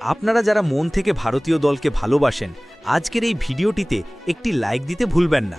আপনারা যারা মন থেকে ভারতীয় দলকে ভালোবাসেন, আজকের এই ভিডিওটিতে একটি লাইক দিতে ভুলবেন না।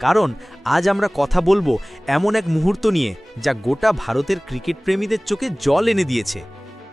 কারণ, আজ আমরা কথা বলব এমন এক মুহূর্ত নিয়ে যা গোটা ভারতের ক্রিকেট প্রেমীদের চোখে জল এনে দিয়েছে।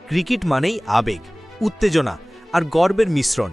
ক্রিকেট মানেই আবেগ, উত্তেজনা আর গর্বের মিশ্রণ।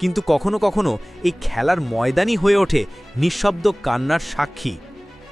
কিন্তু কখনো কখনো এই খেলার ময়দানই হয়ে ওঠে নিঃশব্দ কান্নার সাক্ষী।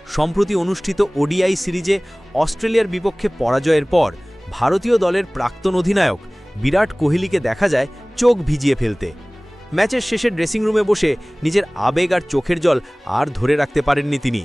সম্প্রতি অনুষ্ঠিত ওডিআই সিরিজে অস্ট্রেলিয়ার বিপক্ষে পরাজয়ের পর ভারতীয় দলের প্রাক্তন অধিনায়ক বিরাট কোহলিকে দেখা যায় চোখ ভিজিয়ে ফেলতে। ম্যাচের শেষে ড্রেসিং রুমে বসে নিজের আবেগ আর চোখের জল আর ধরে রাখতে পারেননি তিনি।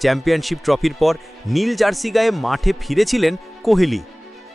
চ্যাম্পিয়নশিপ ট্রফির পর নীল জার্সি গায়ে মাঠে ফিরেছিলেন কোহলি।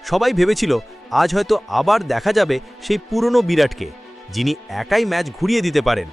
সবাই ভেবেছিল, আজ হয়তো আবার দেখা যাবে সেই পুরনো বিরাটকে, যিনি একাই ম্যাচ ঘুরিয়ে দিতে পারেন।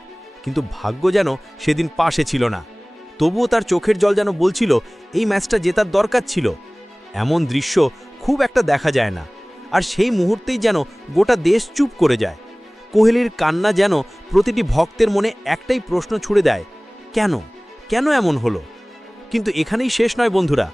কিন্তু ভাগ্য যেন সেদিন পাশে ছিল না। তবুও তার চোখের জল যেন বলছিল, এই ম্যাচটা জেতার দরকার ছিল। এমন দৃশ্য খুব একটা দেখা যায় না। আর সেই মুহূর্তেই যেন গোটা দেশ চুপ করে যায়। কোহলির কান্না যেন প্রতিটি ভক্তের মনে একটাই প্রশ্ন ছুড়ে দেয়, কেন? কেন এমন হলো? কিন্তু এখানেই শেষ নয় বন্ধুরা।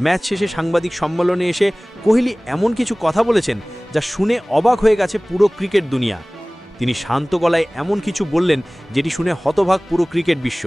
ম্যাচ শেষে সাংবাদিক সম্মেলনে এসে কোহলি এমন কিছু কথা বলেছেন যা শুনে অবাক হয়ে গেছে পুরো ক্রিকেট দুনিয়া। তিনি শান্ত গলায় এমন কিছু বললেন যেটি শুনে হতভাগ পুরো ক্রিকেট বিশ্ব।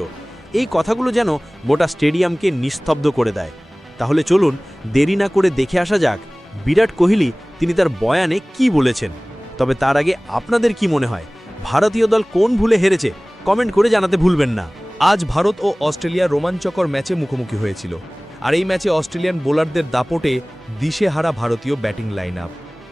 এই কথাগুলো যেন গোটা স্টেডিয়ামকে নিস্তব্ধ করে দেয়। তাহলে চলুন দেরি না করে দেখে আসা যাক বিরাট কোহলি তিনি তার বয়ানে কি বলেছেন? তবে তার আগে আপনাদের কি মনে হয়? ভারতীয় দল কোন ভুলে হেরেছে? কমেন্ট করে জানাতে ভুলবেন না। আজ ভারত ও অস্ট্রেলিয়া রোমাঞ্চকর ম্যাচে মুখোমুখি হয়েছিল। আর এই ম্যাচে অস্ট্রেলিয়ান বোলারদের দাপটে দিশেহারা ভারতীয় ব্যাটিং লাইন আপ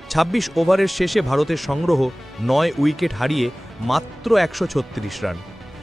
ছাব্বিশ ওভারের শেষে ভারতের সংগ্রহ নয় উইকেট হারিয়ে মাত্র একশো ছত্রিশ রান।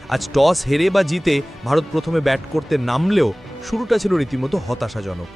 আজ টস হেরে বা জিতে ভারত প্রথমে ব্যাট করতে নামলেও শুরুটা ছিল রীতিমতো হতাশাজনক।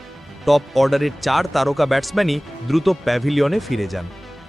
টপ অর্ডারের চার তারকা ব্যাটসম্যানই দ্রুত প্যাভিলিয়নে ফিরে যান।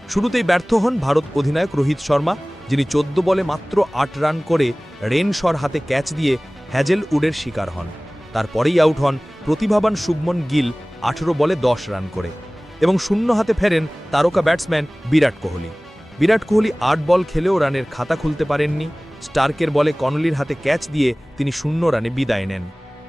শুরুতেই ব্যর্থ হন ভারত অধিনায়ক রোহিত শর্মা, যিনি চোদ্দ বলে মাত্র আট রান করে রেন শর হাতে ক্যাচ দিয়ে হ্যাজেল উডের শিকার হন। তারপরেই আউট হন প্রতিভাবান শুভমন গিল, আঠেরো বলে দশ রান করে এবং শূন্য হাতে ফেরেন তারকা ব্যাটসম্যান বিরাট কোহলি। বিরাট কোহলি আট বল খেলেও রানের খাতা খুলতে পারেননি। স্টার্কের বলে কনলির হাতে ক্যাচ দিয়ে তিনি শূন্য রানে বিদায় নেন।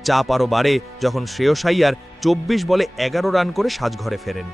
চাপ আরও বাড়ে যখন শ্রেয়স আইয়ার চব্বিশ বলে এগারো রান করে সাজঘরে ফেরেন।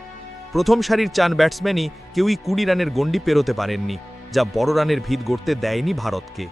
প্রথম সারির চান ব্যাটসম্যানই কেউই কুড়ি রানের গণ্ডি পেরোতে পারেননি, যা বড় রানের ভিত গড়তে দেয়নি ভারতকে।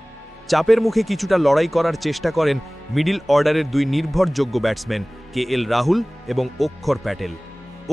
চাপের মুখে কিছুটা লড়াই করার চেষ্টা করেন মিডিল অর্ডারের দুই নির্ভরযোগ্য ব্যাটসম্যান কে এল রাহুল এবং অক্ষর প্যাটেল।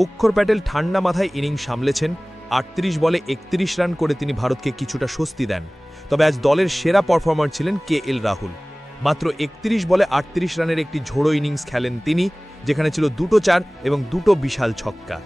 অক্ষর প্যাটেল ঠান্ডা মাথায় ইনিংস সামলেছেন, আটত্রিশ বলে একত্রিশ রান করে তিনি ভারতকে কিছুটা স্বস্তি দেন। তবে আজ দলের সেরা পারফর্মার ছিলেন কে এল রাহুল। মাত্র একত্রিশ বলে আটত্রিশ রানের একটি ঝোড়ো ইনিংস খেলেন তিনি, যেখানে ছিল দুটো চার এবং দুটো বিশাল ছক্কা।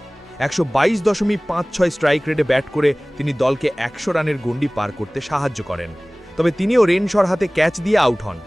একশো বাইশ দশমিক পাঁচ ছয় স্ট্রাইক রেটে ব্যাট করে তিনি দলকে একশো রানের গণ্ডি পার করতে সাহায্য করেন। তবে তিনিও রেনশর হাতে ক্যাচ দিয়ে আউট হন।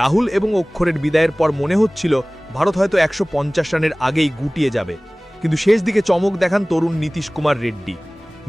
রাহুল এবং অক্ষরের বিদায়ের পর মনে হচ্ছিল, ভারত হয়তো একশো পঞ্চাশ রানের আগেই গুটিয়ে যাবে। কিন্তু শেষ দিকে চমক দেখান তরুণ নীতিশ কুমার রেড্ডি।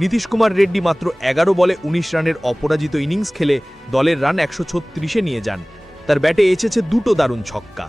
নীতিশ কুমার রেড্ডি মাত্র এগারো বলে ১৯ রানের অপরাজিত ইনিংস খেলে দলের রান একশো ছত্রিশে নিয়ে যান। তার ব্যাটে এসেছে দুটো দারুণ ছক্কা।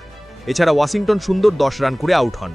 এছাড়া ওয়াশিংটন সুন্দর দশ রান করে আউট হন।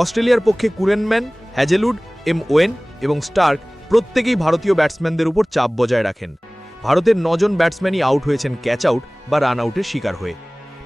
অস্ট্রেলিয়ার পক্ষে কুরেনম্যান হ্যাজেলুড এম ওয়েন এবং স্টার্ক প্রত্যেকেই ভারতীয় ব্যাটসম্যানদের উপর চাপ বজায় রাখেন। ভারতের নজন ব্যাটসম্যানই আউট হয়েছেন ক্যাচ আউট বা রান আউটের শিকার হয়ে।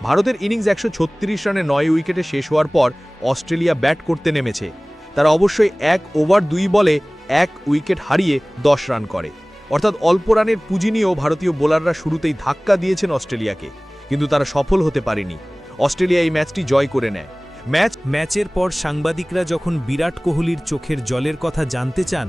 ভারতের ইনিংস একশো ছত্রিশ রানে নয় উইকেটে শেষ হওয়ার পর অস্ট্রেলিয়া ব্যাট করতে নেমেছে। তারা অবশ্যই এক ওভার দুই বলে এক উইকেট হারিয়ে দশ রান করে। অর্থাৎ অল্প রানের পুঁজি নিয়েও ভারতীয় বোলাররা শুরুতেই ধাক্কা দিয়েছেন অস্ট্রেলিয়াকে। কিন্তু তারা সফল হতে পারেনি। অস্ট্রেলিয়া এই ম্যাচটি জয় করে নেয়। ম্যাচ ম্যাচের পর সাংবাদিকরা যখন বিরাট কোহলির চোখের জলের কথা জানতে চান,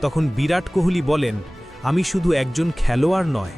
তখন বিরাট কোহলি বলেন, আমি শুধু একজন খেলোয়াড় নয়,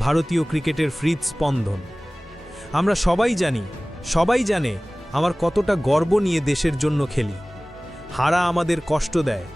ভারতীয় ক্রিকেটের ফ্রিজ স্পন্দন। আমরা সবাই জানি, সবাই জানে আমার কতটা গর্ব নিয়ে দেশের জন্য খেলি। হারা আমাদের কষ্ট দেয়,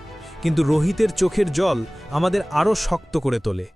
কিন্তু রোহিতের চোখের জল আমাদের আরও শক্ত করে তোলে।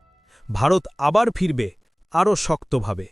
ভারত আবার ফিরবে আরও শক্তভাবে।